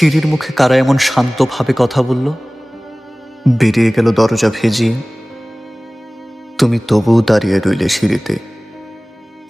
সিঁড়ির মুখে কারা এমন শান্তভাবে কথা বলল? বেরিয়ে গেল দরজা ভেজিয়ে তুমি তবুও দাঁড়িয়ে রইলে সিঁড়িতে।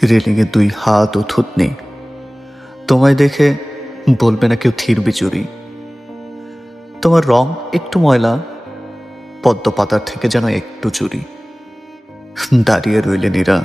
রেলিংয়ে দুই হাত ও থুতনি। তোমায় দেখে বলবে না কেউ থির বিচুরি তোমার রং একটু ময়লা পদ্ম পাতার থেকে যেন একটু চুরি। দাঁড়িয়ে রইলে নীরা।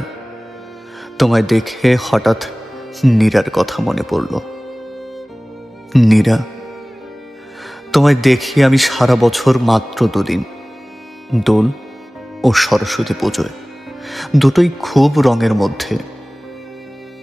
তোমায় দেখে হঠাৎ নীরার কথা মনে পড়ল। নীরা তোমায় দেখি আমি সারা বছর মাত্র দুদিন, দোল ও সরস্বতী পুজোয়। দুটোই খুব রঙের মধ্যে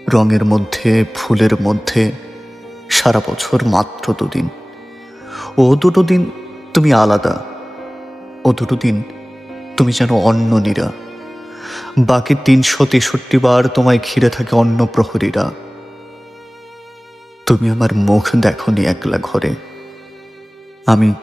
রঙের মধ্যে, ফুলের মধ্যে, সারা বছর মাত্র দুদিন। ও দুটো দিন তুমি আলাদা, ও দুটো দিন তুমি যেন অন্য নীরা। বাকি তিনশো তেষট্টি বার তোমায় ঘিরে থাকে অন্য প্রহরীরা তুমি আমার মুখ দেখনি একলা ঘরে। আমি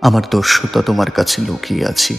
আমার দস্যুতা তোমার কাছে লুকিয়ে আছি।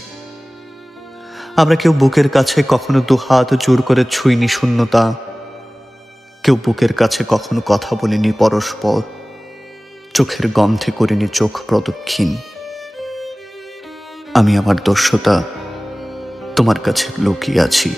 আমরা কেউ বুকের কাছে কখনো দু হাত জোর করে ছুঁইনি শূন্যতা। কেউ বুকের কাছে কখনো কথা বলিনি পরস্পর। চোখের গন্ধে করিনি চোখ প্রদক্ষিণ। আমি আমার দস্যতা তোমার কাছে লুকিয়ে আছি।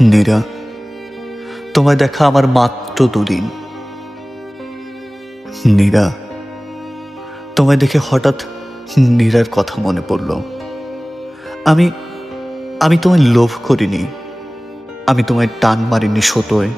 নীরা, তোমায় দেখা আমার মাত্র দুদিন। নীরা তোমায় দেখে হঠাৎ নীরার কথা মনে পড়ল। আমি আমি তোমায় লোভ করিনি। আমি তোমায় টান মারিনি সতোয়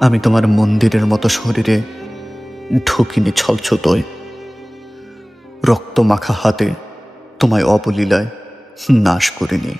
আমি তোমার মন্দিরের মতো শরীরে ঢুকিনি ছলছতোয়। রক্ত মাখা হাতে তোমায় অবলীলায় নাশ করিনি।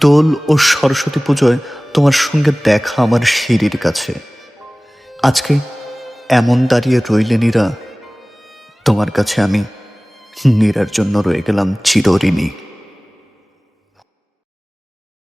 দোল ও সরস্বতী পুজোয় তোমার সঙ্গে দেখা আমার সিঁড়ির কাছে। আজকে এমন দাঁড়িয়ে রইলে নীরা তোমার কাছে আমি নীরার জন্য রয়ে গেলাম চিরঋণী।